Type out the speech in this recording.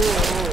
Oh,